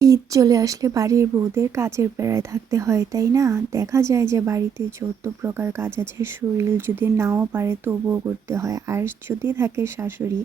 ঈদ চলে আসলে বাড়ির বউদের কাজের বেড়ায় থাকতে হয় তাই না? দেখা যায় যে বাড়িতে যত প্রকার কাজ আছে শরীর যদি নাও পারে তবুও করতে হয়। আর যদি থাকে শাশুড়ি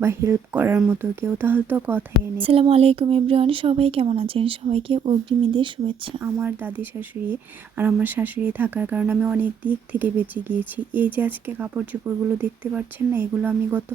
বা হেল্প করার মতো কেউ তাহলে তো কথাই নেই। আসসালামু আলাইকুম এভরিওয়ান সবাই কেমন আছেন? সবাইকে অগ্রিম ঈদের শুভেচ্ছা। আমার দাদি শাশুড়ি আর আমার শাশুড়ি থাকার কারণে আমি অনেক দিক থেকে বেঁচে গিয়েছি। এই যে আজকে কাপড় চোপড়গুলো দেখতে পাচ্ছেন না এগুলো আমি গত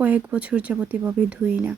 কয়েক বছর যাবত এভাবে ধুই না।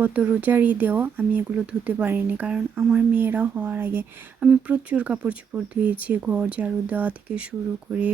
গত রোজার ঈদেও আমি এগুলো ধুতে পারিনি, কারণ আমার মেয়েরা হওয়ার আগে আমি প্রচুর কাপড় চোপড় ধুয়েছি, ঘর ঝাড়ু দেওয়া থেকে শুরু করে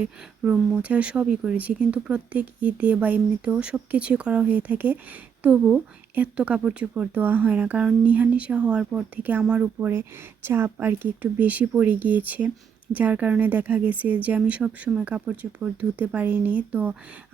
রুম মোছা সবই করেছি, কিন্তু প্রত্যেক ঈদে বা এমনিতেও সব কিছুই করা হয়ে থাকে, তবু এত কাপড় চোপড় দেওয়া হয় না, কারণ নিহানিশা হওয়ার পর থেকে আমার উপরে চাপ আর কি একটু বেশি পড়ে গিয়েছে। যার কারণে দেখা গেছে যে আমি সব সময় কাপড় চোপড় ধুতে পারিনি। তো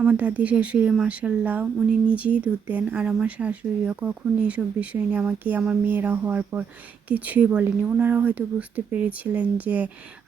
আমার দাদি শাশুড়ি মাসাল্লাহ উনি নিজেই ধুতেন আর আমার শাশুড়িও কখনো এইসব বিষয় নিয়ে আমাকে, আমার মেয়েরা হওয়ার পর কিছুই বলেনি। ওনারা হয়তো বুঝতে পেরেছিলেন যে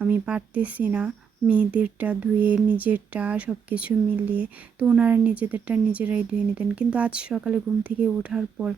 আমি পারতেছি না মেয়েদেরটা ধুয়ে, নিজেরটা সব কিছু মিলিয়ে। তো ওনারা নিজেদেরটা নিজেরাই ধুয়ে নিতেন। কিন্তু আজ সকালে ঘুম থেকে ওঠার পর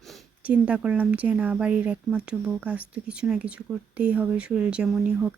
চিন্তা করলাম যে, না, বাড়ির একমাত্র বউ কাজ তো কিছু না কিছু করতেই হবে, শরীর যেমনই হোক।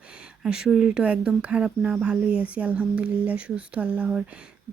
আর শরীরটাও একদম খারাপ না, ভালোই আছি, আলহামদুলিল্লাহ, সুস্থ, আল্লাহর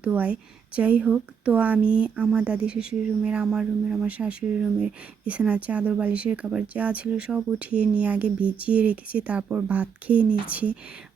দোয়ায়। যাই হোক, তো আমি আমার দাদি শাশুড়ির রুমের, আমার রুমের, আমার শাশুড়ির রুমের বিছানার চাদর, বালিশের খাবার যা ছিল সব উঠিয়ে নিয়ে আগে ভিজিয়ে রেখেছি, তারপর ভাত খেয়ে নিয়েছি।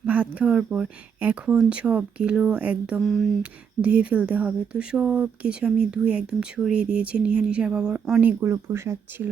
ভাত খাওয়ার পর এখন সবগুলো একদম ধুয়ে ফেলতে হবে। তো সব কিছু আমি ধুয়ে একদম ছড়িয়ে দিয়েছি। নিহা নিশার বাবার অনেকগুলো পোশাক ছিল।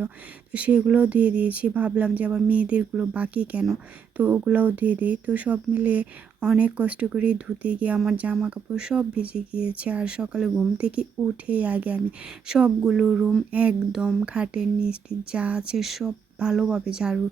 তো সেগুলোও ধুয়ে দিয়েছি। ভাবলাম যে আবার মেয়েদেরগুলো বাকি কেন? তো ওগুলোও ধুয়ে দিই। তো সব মিলে অনেক কষ্ট করে ধুতে গিয়ে আমার জামা কাপড় সব ভিজে গিয়েছে আর সকালে ঘুম থেকে উঠেই আগে আমি সবগুলো রুম একদম খাটের নিচ যা আছে সব ভালোভাবে ঝাড়ু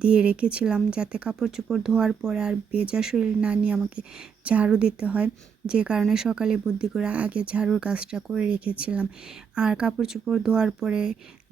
দিয়ে রেখেছিলাম যাতে কাপড় চোপড় ধোয়ার পরে আর বেজা শরীর না নিয়ে আমাকে ঝাড়ু দিতে হয়। যে কারণে সকালে বুদ্ধি করে আগে ঝাড়ুর কাজটা করে রেখেছিলাম। আর কাপড় চোপড় ধোয়ার পরে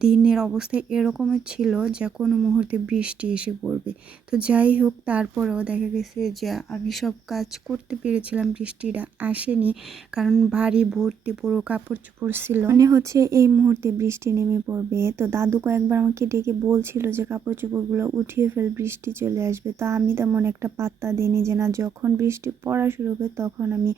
দিনের অবস্থা এরকমই ছিল যে কোনো মুহূর্তে বৃষ্টি এসে পড়বে। তো যাই হোক, তারপরেও দেখা গেছে যে আমি সব কাজ করতে পেরেছিলাম, বৃষ্টিটা আসেনি। কারণ ভারী ভর্তি পুরো কাপড় চোপড় ছিল। মানে হচ্ছে এই মুহূর্তে বৃষ্টি নেমে পড়বে। তো দাদু কয়েকবার আমাকে ডেকে বলছিল যে কাপড় চোপড়গুলো উঠিয়ে ফেল, বৃষ্টি চলে আসবে। তো আমি তেমন একটা পাত্তা দিইনি যে না, যখন বৃষ্টি পড়া শুরু হবে তখন আমি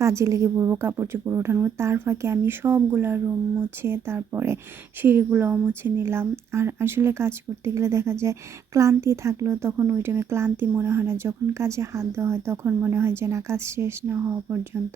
কাজে লেগে পড়ব, কাপড় চোপড় ওঠানো তার ফাঁকে আমি সবগুলা রুম মুছে, তারপরে সিঁড়িগুলোও মুছে নিলাম। আর আসলে কাজ করতে গেলে দেখা যায় ক্লান্তি থাকলেও তখন ওই টাইমে ক্লান্তি মনে হয় না। যখন কাজে হাত দেওয়া হয় তখন মনে হয় যে না, কাজ শেষ না হওয়া পর্যন্ত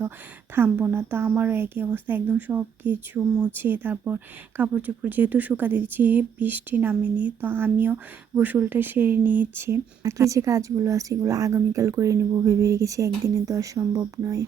থামবো না। তো আমারও একই অবস্থা, একদম সব কিছু মুছে, তারপর কাপড় চোপড় যেহেতু শুকাতে দিচ্ছি, বৃষ্টি নামেনি। তো আমিও গোসলটা সেরে নিয়েছি। বাকি যে কাজগুলো আছে এগুলো আগামীকাল করে নেব, ভেবে রেখেছি একদিনে তো আর সম্ভব নয়।